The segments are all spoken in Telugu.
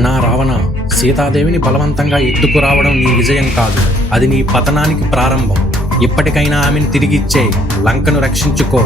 అన్నా రావణ సీతాదేవిని బలవంతంగా ఎత్తుకురావడం నీ విజయం కాదు. అది నీ పతనానికి ప్రారంభం. ఇప్పటికైనా ఆమెను తిరిగిచ్చే లంకను రక్షించుకో.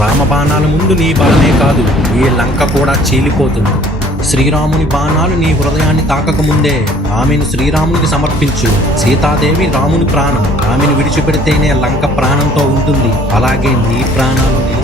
రామబాణాల ముందు నీ బలమే కాదు ఈ లంక కూడా చీలిపోతుంది. శ్రీరాముని బాణాలు నీ హృదయాన్ని తాకకముందే ఆమెను శ్రీరామునికి సమర్పించు. సీతాదేవి రాముని ప్రాణం. ఆమెను విడిచిపెడితేనే లంక ప్రాణంతో ఉంటుంది. అలాగే నీ ప్రాణాలు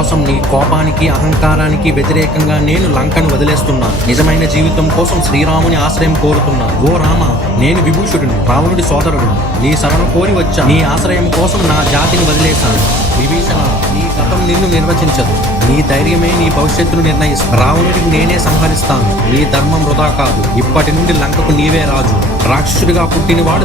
కోసం నీ కోపానికి అహంకారానికి వ్యతిరేకంగా నేను లంకను వదిలేస్తున్నాను. నిజమైన జీవితం కోసం శ్రీరాముని ఆశ్రయం కోరుతున్నాను. ఓ రామ నేను విభూషుడిని రావణుడి సోదరుడు నీ శరణు కోరి వచ్చా నీ ఆశ్రయం కోసం నా జాతిని వదిలేశాను. విభీషణ నీ గతం నిన్ను నిర్వచించదు. నీ ధైర్యమే నీ భవిష్యత్తును నిర్ణయిస్తా రావణుడిని నేనే సంహరిస్తాను. నీ ధర్మం వృధా కాదు. ఇప్పటి నుండి లంకకు నీవే రాజు. రాక్షసుడిగా పుట్టినవాడు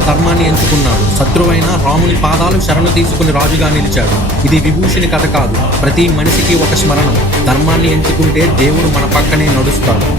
ధర్మాన్ని ఎంచుకున్నాడు. శత్రువైన రాముని పాదాలు శరణు తీసుకుని రాజుగా నిలిచాడు. ఇది విభూషణి కథ కాదు. ప్రతి మనిషికి ఒక స్మరణం. ధర్మాన్ని ఎంచుకుంటే దేవుడు మన పక్కనే నడుస్తాడు.